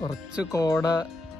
കുറച്ച് കോട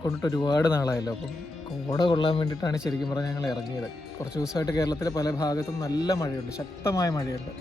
കൊണ്ടിട്ട് ഒരുപാട് നാളായല്ലോ. അപ്പം കോട കൊള്ളാൻ വേണ്ടിയിട്ടാണ് ശരിക്കും പറഞ്ഞാൽ ഞങ്ങൾ ഇറങ്ങിയത്. കുറച്ച് ദിവസമായിട്ട് കേരളത്തിലെ പല ഭാഗത്തും നല്ല മഴയുണ്ട്. ശക്തമായ മഴയുണ്ട്.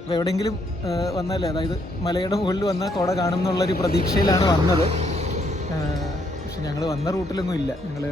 അപ്പോൾ എവിടെയെങ്കിലും വന്നാലേ അതായത് മലയുടെ മുകളിൽ വന്നാൽ കോട കാണും എന്നുള്ളൊരു പ്രതീക്ഷയിലാണ് വന്നത്. പക്ഷെ ഞങ്ങൾ വന്ന റൂട്ടിലൊന്നും ഇല്ല. ഞങ്ങൾ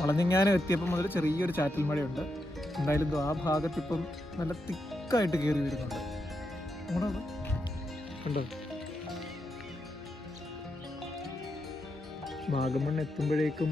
വളഞ്ഞിങ്ങാനം എത്തിയപ്പോൾ മുതൽ ചെറിയൊരു ചാറ്റൽ മഴയുണ്ട്. എന്തായാലും ആ ഭാഗത്തിപ്പം നല്ല തിക്കായിട്ട് കയറി വരുന്നുണ്ട്. കണ്ടോ? വാഗമൺ എത്തുമ്പോഴേക്കും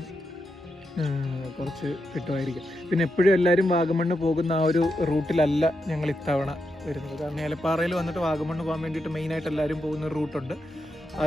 കുറച്ച് കിട്ടുമായിരിക്കും. പിന്നെ എപ്പോഴും എല്ലാവരും വാഗമണ്ണ് പോകുന്ന ആ ഒരു റൂട്ടിലല്ല ഞങ്ങൾ ഇത്തവണ വരുന്നത്. കാരണം ഏലപ്പാറയിൽ വന്നിട്ട് വാഗമണ്ണ് പോകാൻ വേണ്ടിയിട്ട് മെയിനായിട്ട് എല്ലാവരും പോകുന്ന ഒരു റൂട്ടുണ്ട്.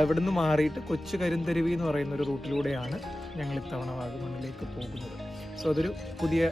അവിടെ നിന്ന് മാറിയിട്ട് കൊച്ചു കരിന്തരുവി എന്ന് പറയുന്ന ഒരു റൂട്ടിലൂടെയാണ് ഞങ്ങൾ ഇത്തവണ വാഗമണ്ണിലേക്ക് പോകുന്നത്. സോ അതൊരു പുതിയ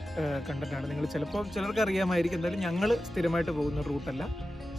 കണ്ടന്റാണ്. നിങ്ങൾ ചിലപ്പോൾ ചിലർക്ക് അറിയാമായിരിക്കും. എന്തായാലും ഞങ്ങൾ സ്ഥിരമായിട്ട് പോകുന്ന റൂട്ടല്ല.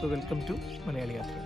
So welcome to Malayali Yathra.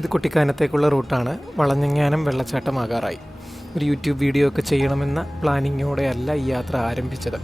ഇത് കുട്ടിക്കാനത്തേക്കുള്ള റൂട്ടാണ്. വളഞ്ഞങ്ങാനം വെള്ളച്ചാട്ടമാകാറായി ഒരു യൂട്യൂബ് വീഡിയോ ഒക്കെ ചെയ്യണമെന്ന പ്ലാനിങ്ങോടെയല്ല ഈ യാത്ര ആരംഭിച്ചത്.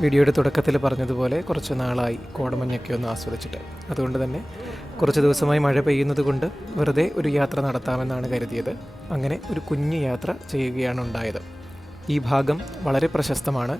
വീഡിയോയുടെ തുടക്കത്തിൽ പറഞ്ഞതുപോലെ കുറച്ച് നാളായി കോടമഞ്ഞൊക്കെ ഒന്ന് ആസ്വദിച്ചിട്ട്. അതുകൊണ്ട് തന്നെ കുറച്ച് ദിവസമായി മഴ പെയ്യുന്നത് കൊണ്ട് വെറുതെ ഒരു യാത്ര നടത്താമെന്നാണ് കരുതിയത്. അങ്ങനെ ഒരു കുഞ്ഞു യാത്ര ചെയ്യുകയാണ് ഉണ്ടായത്. ഈ ഭാഗം വളരെ പ്രശസ്തമാണ്.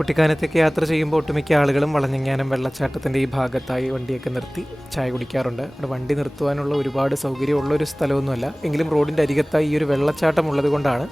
കുട്ടിക്കാനത്തേക്ക് യാത്ര ചെയ്യുമ്പോൾ ഒട്ടുമിക്ക ആളുകളും വളഞ്ഞെങ്ങാനും വെള്ളച്ചാട്ടത്തിന്റെ ഈ ഭാഗത്തായി വണ്ടിയൊക്കെ നിർത്തി ചായ കുടിക്കാറുണ്ട്. അവിടെ വണ്ടി നിർത്തുവാനുള്ള ഒരുപാട് സൗകര്യമുള്ള ഒരു സ്ഥലമൊന്നുമല്ല. എങ്കിലും റോഡിന്റെ അരികത്തായി ഈ ഒരു വെള്ളച്ചാട്ടം ഉള്ളത് കൊണ്ടാണ്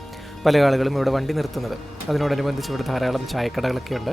പല ആളുകളും ഇവിടെ വണ്ടി നിർത്തുന്നത്. അതിനോടനുബന്ധിച്ച് ഇവിടെ ധാരാളം ചായക്കടകളൊക്കെ ഉണ്ട്.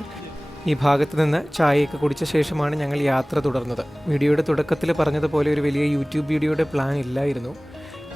ഈ ഭാഗത്ത് നിന്ന് ചായയൊക്കെ കുടിച്ച ശേഷമാണ് ഞങ്ങൾ യാത്ര തുടർന്നത്. വീഡിയോയുടെ തുടക്കത്തിൽ പറഞ്ഞതുപോലെ ഒരു വലിയ യൂട്യൂബ് വീഡിയോയുടെ പ്ലാൻ ഇല്ലായിരുന്നു.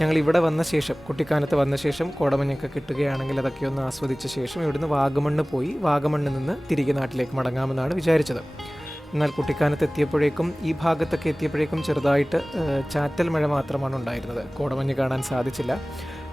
ഞങ്ങൾ ഇവിടെ വന്ന ശേഷം കുട്ടിക്കാനത്ത് വന്ന ശേഷം കോടമഞ്ഞൊക്കെ കിട്ടുകയാണെങ്കിൽ അതൊക്കെ ഒന്ന് ആസ്വദിച്ച ശേഷം ഇവിടുന്ന് വാഗമണ്ണ് പോയി വാഗമണ്ണിൽ നിന്ന് തിരികെ നാട്ടിലേക്ക് മടങ്ങാമെന്നാണ് വിചാരിച്ചത്. എന്നാൽ കുട്ടിക്കാനത്ത് എത്തിയപ്പോഴേക്കും ഈ ഭാഗത്തൊക്കെ എത്തിയപ്പോഴേക്കും ചെറുതായിട്ട് ചാറ്റൽ മഴ മാത്രമാണ് ഉണ്ടായിരുന്നത്. കോടമഞ്ഞ് കാണാൻ സാധിച്ചില്ല.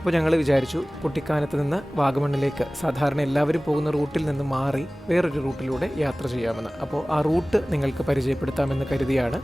അപ്പോൾ ഞങ്ങൾ വിചാരിച്ചു കുട്ടിക്കാനത്ത് നിന്ന് വാഗമണ്ണിലേക്ക് സാധാരണ എല്ലാവരും പോകുന്ന റൂട്ടിൽ നിന്ന് മാറി വേറൊരു റൂട്ടിലൂടെ യാത്ര ചെയ്യാമെന്ന്. അപ്പോൾ ആ റൂട്ട് നിങ്ങൾക്ക് പരിചയപ്പെടുത്താമെന്ന് കരുതിയാണ്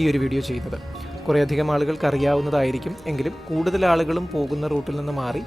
ഈ ഒരു വീഡിയോ ചെയ്യുന്നത്. കുറേയധികം ആളുകൾക്ക് അറിയാവുന്നതായിരിക്കും. എങ്കിലും കൂടുതൽ ആളുകളും പോകുന്ന റൂട്ടിൽ നിന്ന് മാറി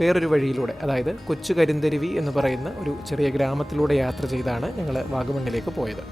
വേറൊരു വഴിയിലൂടെ അതായത് കൊച്ചു കരിന്തരുവി എന്ന് പറയുന്ന ഒരു ചെറിയ ഗ്രാമത്തിലൂടെ യാത്ര ചെയ്താണ് ഞങ്ങൾ വാഗമണ്ണിലേക്ക് പോയത്.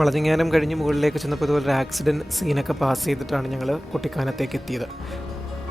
വളഞ്ഞങ്ങാനം കഴിഞ്ഞ് മുകളിലേക്ക് ചെന്നപ്പോൾ ഇതുപോലെ ഒരു ആക്സിഡന്റ് സീനൊക്കെ പാസ് ചെയ്തിട്ടാണ് ഞങ്ങൾ കുട്ടിക്കാനത്തേക്ക് എത്തിയത്.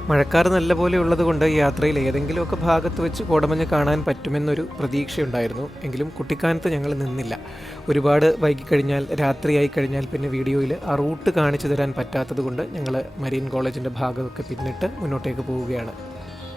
മഴക്കാർ നല്ലപോലെ ഉള്ളത് കൊണ്ട് യാത്രയിൽ ഏതെങ്കിലുമൊക്കെ ഭാഗത്ത് വെച്ച് കോടമഞ്ഞ് കാണാൻ പറ്റുമെന്നൊരു പ്രതീക്ഷയുണ്ടായിരുന്നു. എങ്കിലും കുട്ടിക്കാനത്ത് ഞങ്ങൾ നിന്നില്ല. ഒരുപാട് വൈകി കഴിഞ്ഞാൽ രാത്രിയായി കഴിഞ്ഞാൽ പിന്നെ വീഡിയോയിൽ ആ റൂട്ട് കാണിച്ചു തരാൻ പറ്റാത്തത് കൊണ്ട് ഞങ്ങൾ മരീൻ കോളേജിന്റെ ഭാഗമൊക്കെ പിന്നിട്ട് മുന്നോട്ടേക്ക് പോവുകയാണ്.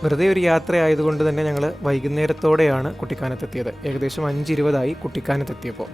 വെറുതെ ഒരു യാത്ര ആയതുകൊണ്ട് തന്നെ ഞങ്ങൾ വൈകുന്നേരത്തോടെയാണ് കുട്ടിക്കാനത്തെത്തിയത്. ഏകദേശം അഞ്ചിരുപതായി കുട്ടിക്കാനത്തെത്തിയപ്പോൾ.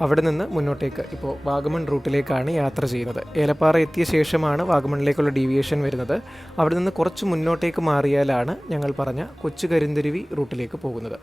അവിടെ നിന്ന് മുന്നോട്ടേക്ക് ഇപ്പോൾ വാഗമൺ റൂട്ടിലേക്കാണ് യാത്ര ചെയ്യുന്നത്. ഏലപ്പാറ എത്തിയ ശേഷമാണ് വാഗമണിലേക്കുള്ള ഡീവിയേഷൻ വരുന്നത്. അവിടെ നിന്ന് കുറച്ച് മുന്നോട്ടേക്ക് മാറിയാലാണ് ഞങ്ങൾ പറഞ്ഞ കൊച്ചു കരിന്തരുവി റൂട്ടിലേക്ക് പോകുന്നത്.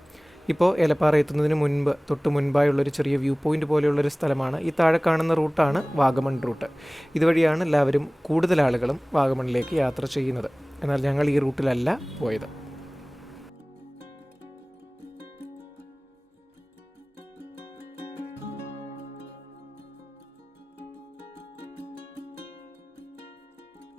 ഇപ്പോൾ ഏലപ്പാറ എത്തുന്നതിന് മുൻപ് തൊട്ട് മുൻപായുള്ളൊരു ചെറിയ വ്യൂ പോയിന്റ് പോലെയുള്ളൊരു സ്ഥലമാണ് ഈ താഴെ കാണുന്ന റൂട്ടാണ് വാഗമൺ റൂട്ട്. ഇതുവഴിയാണ് എല്ലാവരും കൂടുതൽ ആളുകളും വാഗമണിലേക്ക് യാത്ര ചെയ്യുന്നത്. എന്നാൽ ഞങ്ങൾ ഈ റൂട്ടിലല്ല പോയത്.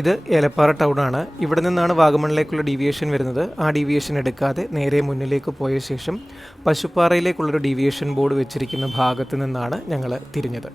ഇത് ഏലപ്പാറ ടൗണാണ് ഇവിടെ നിന്നാണ് വാഗമണിലേക്കുള്ള ഡീവിയേഷൻ വരുന്നത്. ആ ഡീവിയേഷൻ എടുക്കാതെ നേരെ മുന്നിലേക്ക് പോയ ശേഷം പശുപ്പാറയിലേക്കുള്ളൊരു ഡീവിയേഷൻ ബോർഡ് വെച്ചിരിക്കുന്ന ഭാഗത്ത് നിന്നാണ് ഞങ്ങൾ തിരിഞ്ഞത്.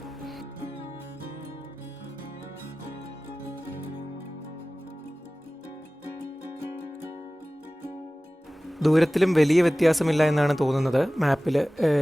ദൂരത്തിലും വലിയ വ്യത്യാസമില്ല എന്നാണ് തോന്നുന്നത്. മാപ്പിൽ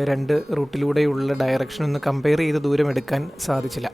രണ്ട് റൂട്ടിലൂടെയുള്ള ഡയറക്ഷൻ ഒന്ന് കമ്പയർ ചെയ്ത് ദൂരം എടുക്കാൻ സാധിച്ചില്ല.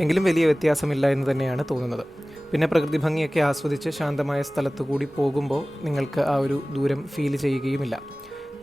എങ്കിലും വലിയ വ്യത്യാസമില്ല എന്ന് തന്നെയാണ് തോന്നുന്നത്. പിന്നെ പ്രകൃതി ഭംഗിയൊക്കെ ആസ്വദിച്ച് ശാന്തമായ സ്ഥലത്തു കൂടി പോകുമ്പോൾ നിങ്ങൾക്ക് ആ ഒരു ദൂരം ഫീൽ ചെയ്യുകയുമില്ല.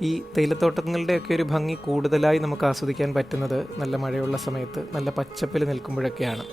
ഈ തേയിലത്തോട്ടങ്ങളുടെയൊക്കെ ഒരു ഭംഗി കൂടുതലായി നമുക്ക് ആസ്വദിക്കാൻ പറ്റുന്നത് നല്ല മഴയുള്ള സമയത്ത് നല്ല പച്ചപ്പിൽ നിൽക്കുമ്പോഴൊക്കെയാണ്.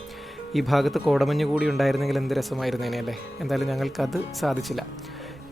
ഈ ഭാഗത്ത് കോടമഞ്ഞ് കൂടി ഉണ്ടായിരുന്നെങ്കിൽ എന്ത് രസമായിരുന്നേനെ അല്ലേ? എന്തായാലും ഞങ്ങൾക്കത് സാധിച്ചില്ല.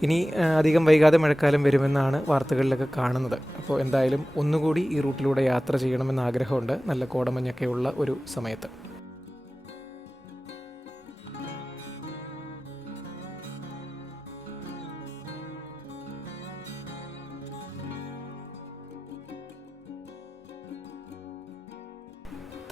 ഇനി അധികം വൈകാതെ മഴക്കാലം വരുമെന്നാണ് വാർത്തകളിലൊക്കെ കാണുന്നത്. അപ്പോൾ എന്തായാലും ഒന്നുകൂടി ഈ റൂട്ടിലൂടെ യാത്ര ചെയ്യണമെന്ന് ആഗ്രഹമുണ്ട് നല്ല കോടമഞ്ഞൊക്കെയുള്ള ഒരു സമയത്ത്.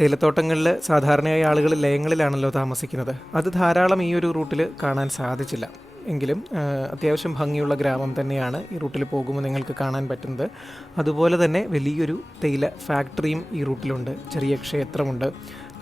തേയിലത്തോട്ടങ്ങളിൽ സാധാരണയായി ആളുകൾ ലയങ്ങളിലാണല്ലോ താമസിക്കുന്നത്. അത് ധാരാളം ഈ ഒരു റൂട്ടിൽ കാണാൻ സാധിച്ചില്ല. എങ്കിലും അത്യാവശ്യം ഭംഗിയുള്ള ഗ്രാമം തന്നെയാണ് ഈ റൂട്ടിൽ പോകുമ്പോൾ നിങ്ങൾക്ക് കാണാൻ പറ്റുന്നത്. അതുപോലെ തന്നെ വലിയൊരു തേയില ഫാക്ടറിയും ഈ റൂട്ടിലുണ്ട്. ചെറിയ ക്ഷേത്രമുണ്ട്.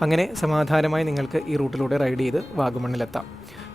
അങ്ങനെ സമാധാനമായി നിങ്ങൾക്ക് ഈ റൂട്ടിലൂടെ റൈഡ് ചെയ്ത് വാഗമണ്ണിലെത്താം.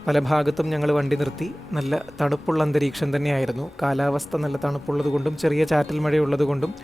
പല ഭാഗത്തും ഞങ്ങൾ വണ്ടി നിർത്തി. നല്ല തണുപ്പുള്ള അന്തരീക്ഷം തന്നെയായിരുന്നു. കാലാവസ്ഥ നല്ല തണുപ്പുള്ളതുകൊണ്ടും ചെറിയ ചാറ്റൽ മഴയുള്ളതുകൊണ്ടും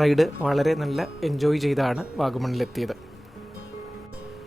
റൈഡ് വളരെ നല്ല എൻജോയ് ചെയ്താണ് വാഗമണ്ണിലെത്തിയത്.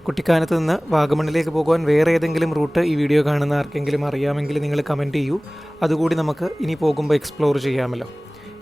കുട്ടിക്കാനത്ത് നിന്ന് വാഗമണ്ണിലേക്ക് പോകുവാൻ വേറെ ഏതെങ്കിലും റൂട്ട് ഈ വീഡിയോ കാണുന്ന ആർക്കെങ്കിലും അറിയാമെങ്കിൽ നിങ്ങൾ കമന്റ് ചെയ്യൂ. അതുകൂടി നമുക്ക് ഇനി പോകുമ്പോൾ എക്സ്പ്ലോർ ചെയ്യാമല്ലോ.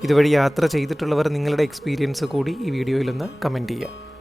ഇതുവഴി യാത്ര ചെയ്തിട്ടുള്ളവർ നിങ്ങളുടെ എക്സ്പീരിയൻസ് കൂടി ഈ വീഡിയോയിലൊന്ന് കമന്റ് ചെയ്യുക.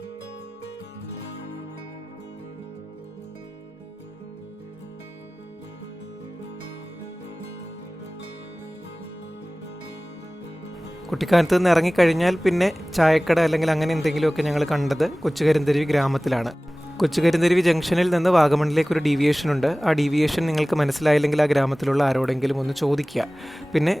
കുട്ടിക്കാനത്ത് നിന്ന് ഇറങ്ങിക്കഴിഞ്ഞാൽ പിന്നെ ചായക്കട അല്ലെങ്കിൽ അങ്ങനെ എന്തെങ്കിലുമൊക്കെ ഞങ്ങൾ കണ്ടത് കൊച്ചുകരിന്തരുവി ഗ്രാമത്തിലാണ്. കൊച്ചുകരിന്തരുവി ജംഗ്ഷനിൽ നിന്ന് വാഗമണിലേക്ക് ഒരു ഡീവിയേഷൻ ഉണ്ട്. ആ ഡീവിയേഷൻ നിങ്ങൾക്ക് മനസ്സിലായില്ലെങ്കിൽ ആ ഗ്രാമത്തിലുള്ള ആരോടെങ്കിലും ഒന്ന് ചോദിക്കുക. പിന്നെ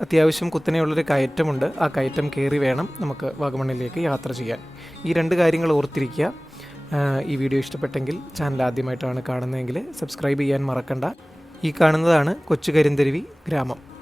അത്യാവശ്യം കുത്തനെയുള്ളൊരു കയറ്റമുണ്ട്. ആ കയറ്റം കയറി വേണം നമുക്ക് വാഗമണിലേക്ക് യാത്ര ചെയ്യാൻ. ഈ രണ്ട് കാര്യങ്ങൾ ഓർത്തിരിക്കുക. ഈ വീഡിയോ ഇഷ്ടപ്പെട്ടെങ്കിൽ ചാനൽ ആദ്യമായിട്ടാണ് കാണുന്നതെങ്കിൽ സബ്സ്ക്രൈബ് ചെയ്യാൻ മറക്കണ്ട. ഈ കാണുന്നതാണ് കൊച്ചുകരിന്തരുവി ഗ്രാമം.